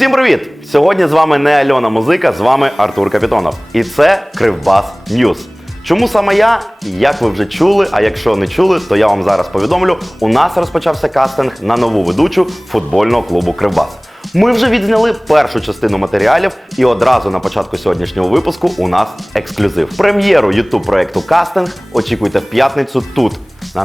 Всім привіт! Сьогодні з вами не Альона Музика, з вами Артур Капітонов. І це Кривбас Ньюз. Чому саме я? Як ви вже чули, а якщо не чули, то я вам зараз повідомлю. У нас розпочався кастинг на нову ведучу футбольного клубу Кривбас. Ми вже відзняли першу частину матеріалів, і одразу на початку сьогоднішнього випуску у нас ексклюзив. Прем'єру youtube проекту Кастинг очікуйте в п'ятницю тут, на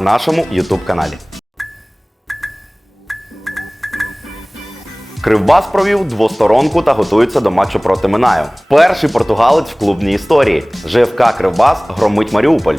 нашому youtube каналі. Кривбас провів двосторонку та готується до матчу проти Минаю. Перший португалець в клубній історії. ЖФК Кривбас громить Маріуполь.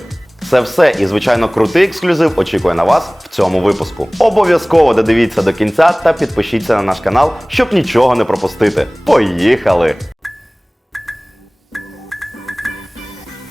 Це все і, звичайно, крутий ексклюзив очікує на вас в цьому випуску. Обов'язково додивіться до кінця та підпишіться на наш канал, щоб нічого не пропустити. Поїхали!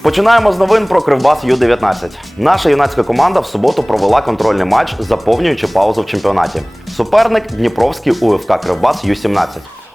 Починаємо з новин про Кривбас Ю-19. Наша юнацька команда в суботу провела контрольний матч, заповнюючи паузу в чемпіонаті. Суперник Дніпровський УФК Кривбас Ю-17.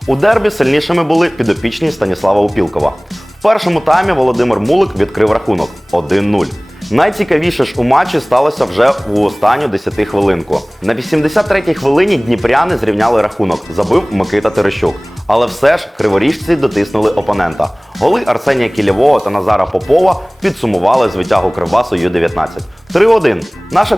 У дербі сильнішими були підопічні Станіслава Упілкова. В першому таймі Володимир Мулик відкрив рахунок 1-0. Найцікавіше ж у матчі сталося вже у останню 10 хвилинку. На 83-й хвилині дніпряни зрівняли рахунок, забив Микита Терещук. Але все ж криворіжці дотиснули опонента. Голи Арсенія Кілєвого та Назара Попова підсумували звитягу Кривбасу Ю-19. 3-1. Наша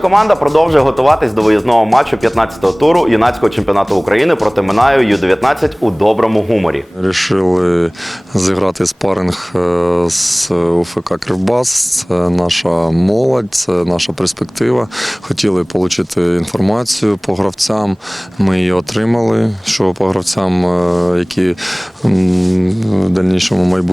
команда продовжує готуватись до виїзного матчу 15-го туру юнацького чемпіонату України проти Минаю Ю-19 у доброму гуморі. Рішили зіграти спаринг е, з УФК Кривбас. Це наша молодь, це наша перспектива. Хотіли отримати інформацію по гравцям. Ми її отримали. Що по гравцям, е, які в дальнішому майбутньому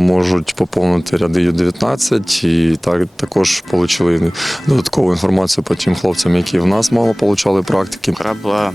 можуть поповнити ряди Ю-19. І так, також отримали додаткову інформацію по тим хлопцям, які в нас мало отримали практики. Гра була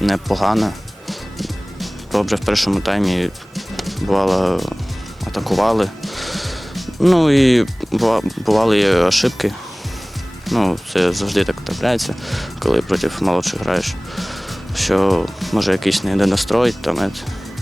непогана. Добре, в першому таймі бувало атакували. Ну і бували ошибки. Ну, це завжди так трапляється, коли проти молодших граєш. Що може якийсь недонастрой, там.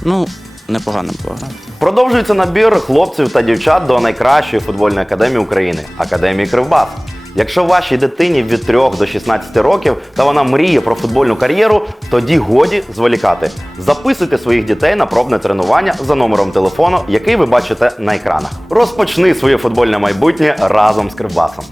Ну, непогана була. Продовжується набір хлопців та дівчат до найкращої футбольної академії України Академії Кривбас. Якщо вашій дитині від 3 до 16 років та вона мріє про футбольну кар'єру, тоді годі зволікати. Записуйте своїх дітей на пробне тренування за номером телефону, який ви бачите на екранах. Розпочни своє футбольне майбутнє разом з Кривбасом.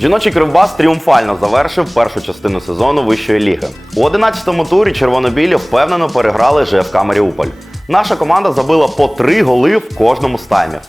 Жіночий кривбас тріумфально завершив першу частину сезону вищої ліги. У 11-му турі червоно-білі впевнено переграли ЖФК Маріуполь. Наша команда забила по три голи в кожному з таймів.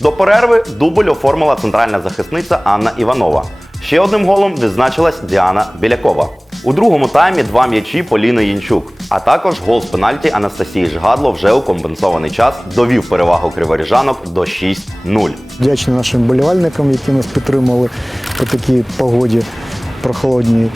До перерви дубль оформила центральна захисниця Анна Іванова. Ще одним голом відзначилась Діана Білякова. У другому таймі два м'ячі Поліни Янчук, а також гол з пенальті Анастасії Жгадло вже у компенсований час довів перевагу криворіжанок до 6-0. Вдячні нашим болівальникам, які нас підтримали у такій погоді прохолодній.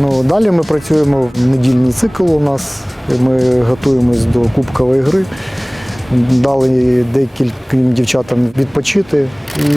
Ну, далі ми працюємо в недільний цикл у нас. Ми готуємось до кубкової гри. Дали декільком дівчатам відпочити і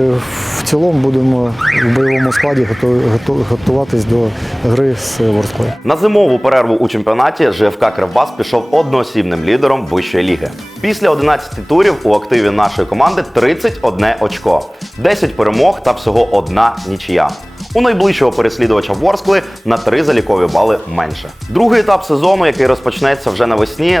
в цілому будемо в бойовому складі готу- готу- готуватись до гри з Ворсклою. На зимову перерву у чемпіонаті ЖФК Кривбас пішов одноосібним лідером вищої ліги. Після 11 турів у активі нашої команди 31 очко, 10 перемог та всього одна нічия. У найближчого переслідувача Ворскли на три залікові бали менше. Другий етап сезону, який розпочнеться вже навесні,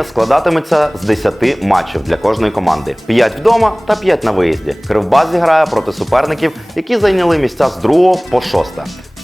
складатиметься з 10 матчів для кожної команди: 5 вдома та 5 на виїзді. Кривбас зіграє проти суперників, які зайняли місця з 2 по 6.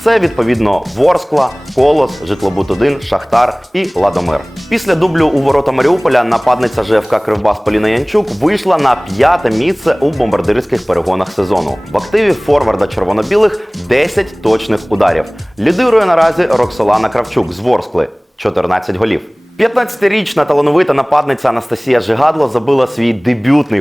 Це відповідно Ворскла, Колос, Житлобут 1, Шахтар і Ладомир. Після дублю у ворота Маріуполя нападниця ЖФК Кривбас Поліна Янчук вийшла на п'яте місце у бомбардирських перегонах сезону. В активі форварда червоно-білих 10 точних ударів. Лідирує наразі Роксолана Кравчук з Ворскли 14 голів. 15-річна талановита нападниця Анастасія Жигадло забила свій дебютний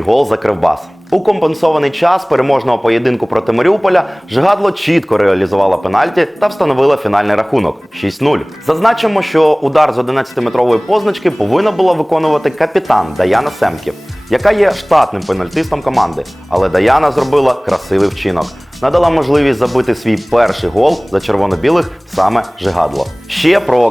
гол за Кривбас. У компенсований час переможного поєдинку проти Маріуполя Жигадло чітко реалізувала пенальті та встановила фінальний рахунок 6-0. Зазначимо, що удар з 11-метрової позначки повинна була виконувати капітан Даяна Семків, яка є штатним пенальтистом команди. Але Даяна зробила красивий вчинок. Надала можливість забити свій перший гол за червоно-білих саме Жигадло. Ще про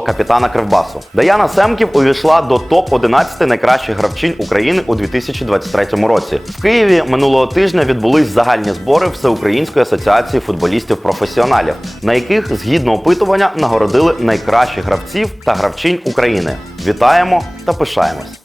капітана Кривбасу. Даяна Семків увійшла до топ-11 найкращих гравчинь України у 2023 році. В Києві минулого тижня відбулись загальні збори Всеукраїнської асоціації футболістів-професіоналів, на яких згідно опитування нагородили найкращих гравців та гравчинь України. Вітаємо та пишаємось.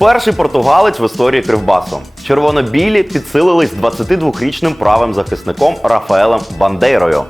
Перший португалець в історії Кривбасу. Червоно-білі підсилились 22-річним правим захисником Рафаелем Бандейрою.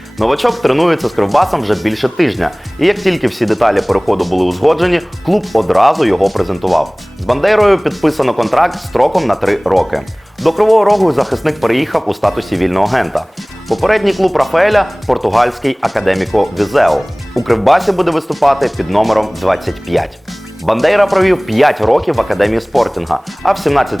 Новачок тренується з Кривбасом вже більше тижня, і як тільки всі деталі переходу були узгоджені, клуб одразу його презентував. З Бандейрою підписано контракт строком на 3 роки. До Кривого Рогу захисник переїхав у статусі вільного агента. Попередній клуб Рафаеля португальський Академіко Візео. У Кривбасі буде виступати під номером 25. Бандейра провів 5 років в академії спортінга, а в 17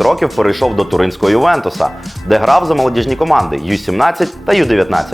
років перейшов до туринського Ювентуса, де грав за молодіжні команди Ю-17 та Ю-19.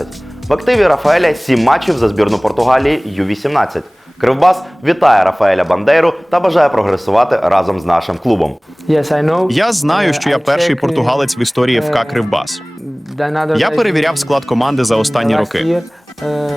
В активі Рафаеля 7 матчів за збірну Португалії Ю-18. Кривбас вітає Рафаеля Бандейру та бажає прогресувати разом з нашим клубом. Я знаю, що я перший португалець в історії ФК Кривбас. Я перевіряв склад команди за останні роки.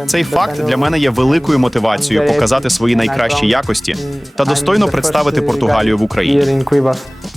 Цей факт для мене є великою мотивацією показати свої найкращі якості та достойно представити Португалію в Україні.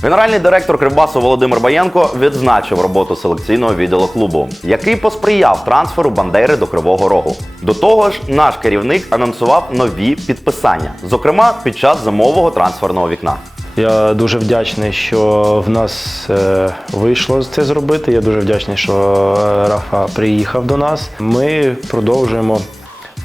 Генеральний директор Кривбасу Володимир Баєнко відзначив роботу селекційного відділу клубу, який посприяв трансферу Бандери до Кривого Рогу. До того ж, наш керівник анонсував нові підписання, зокрема під час зимового трансферного вікна. Я дуже вдячний, що в нас е, вийшло це зробити. Я дуже вдячний, що е, Рафа приїхав до нас. Ми продовжуємо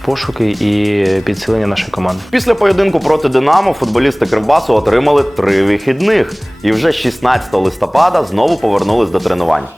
пошуки і підсилення нашої команди. Після поєдинку проти Динамо футболісти Кривбасу отримали три вихідних і вже 16 листопада знову повернулись до тренувань.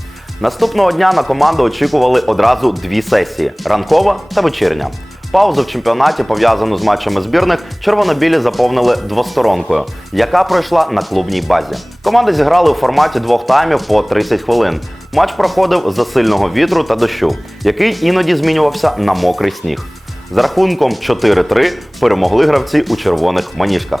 Наступного дня на команду очікували одразу дві сесії ранкова та вечірня. Паузу в чемпіонаті, пов'язану з матчами збірних, червоно-білі заповнили двосторонкою, яка пройшла на клубній базі. Команди зіграли у форматі двох таймів по 30 хвилин. Матч проходив за сильного вітру та дощу, який іноді змінювався на мокрий сніг. З рахунком 4-3 перемогли гравці у червоних маніжках.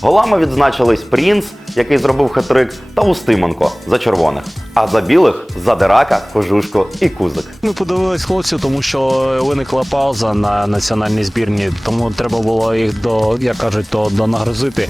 Голами відзначились Прінц, який зробив хет-трик, та Устименко за червоних. А за білих Задирака, Кожушко і Кузик. Ми подивились хлопців, тому що виникла пауза на національній збірні, тому треба було їх до, як кажуть, то донагрузити.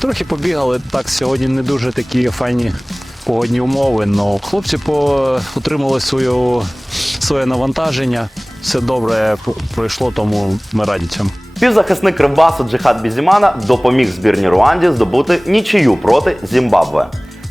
Трохи побігали так. Сьогодні не дуже такі файні погодні умови. але хлопці по, отримали свою, своє навантаження. Все добре пройшло, тому ми раді цьому. Півзахисник Кривбасу Джихад Бізімана допоміг збірній Руанді здобути нічию проти Зімбабве.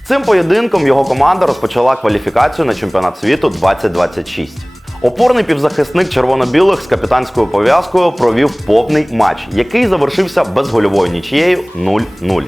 Цим поєдинком його команда розпочала кваліфікацію на чемпіонат світу 2026. Опорний півзахисник червоно-білих з капітанською пов'язкою провів повний матч, який завершився безгольовою нічією 0-0.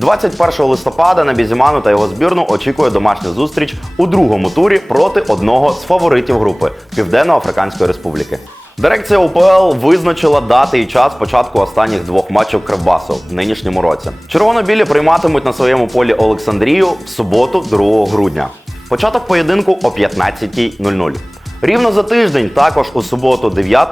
21 листопада на Бізіману та його збірну очікує домашня зустріч у другому турі проти одного з фаворитів групи Південно-Африканської Республіки. Дирекція УПЛ визначила дати і час початку останніх двох матчів Кривбасу в нинішньому році. Червоно-білі прийматимуть на своєму полі Олександрію в суботу, 2 грудня. Початок поєдинку о 15.00. Рівно за тиждень, також у суботу, 9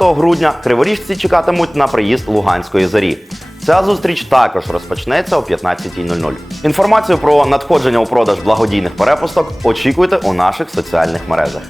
грудня, криворіжці чекатимуть на приїзд Луганської зорі. Ця зустріч також розпочнеться о 15.00. Інформацію про надходження у продаж благодійних перепусток очікуйте у наших соціальних мережах.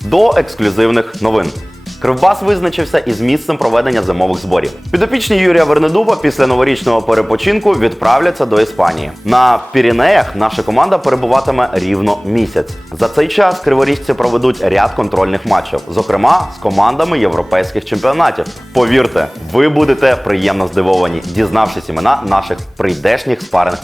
До ексклюзивних новин. Кривбас визначився із місцем проведення зимових зборів. Підопічні Юрія Вернедуба після новорічного перепочинку відправляться до Іспанії. На Пірінеях наша команда перебуватиме рівно місяць. За цей час криворіжці проведуть ряд контрольних матчів, зокрема з командами європейських чемпіонатів. Повірте, ви будете приємно здивовані, дізнавшись імена наших прийдешніх спарених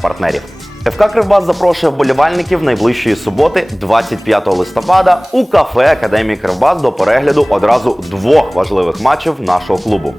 партнерів. ФК Кривбас запрошує вболівальників найближчої суботи, 25 листопада, у кафе Академії Кривбас до перегляду одразу двох важливих матчів нашого клубу.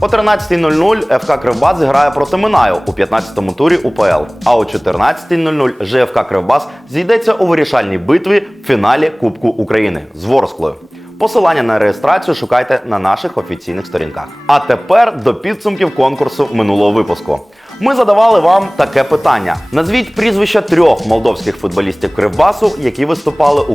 О 13.00 ФК Кривбас зіграє проти Минаю у 15-му турі УПЛ. А о 14.00 ЖФК Кривбас зійдеться у вирішальній битві в фіналі Кубку України з Ворсклою. Посилання на реєстрацію шукайте на наших офіційних сторінках. А тепер до підсумків конкурсу минулого випуску. Ми задавали вам таке питання: назвіть прізвища трьох молдовських футболістів Кривбасу, які виступали у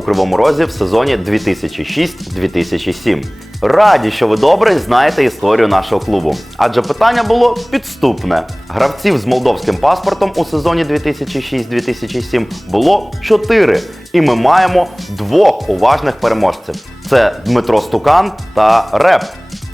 Кривому Розі в сезоні 2006-2007. Раді, що ви добре знаєте історію нашого клубу. Адже питання було підступне. Гравців з молдовським паспортом у сезоні 2006-2007 було 4. І ми маємо двох уважних переможців: це Дмитро Стукан та Реп.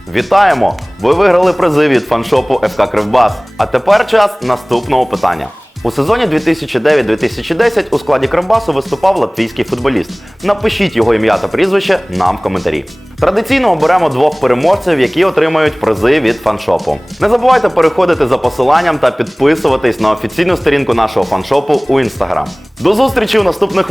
Вітаємо! Ви виграли призи від фаншопу ФК Кривбас. А тепер час наступного питання. У сезоні 2009-2010 у складі Кривбасу виступав латвійський футболіст. Напишіть його ім'я та прізвище нам в коментарі. Традиційно оберемо двох переможців, які отримають призи від фаншопу. Не забувайте переходити за посиланням та підписуватись на офіційну сторінку нашого фаншопу у інстаграм. До зустрічі у наступних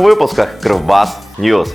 випусках Кривбас Ньюз.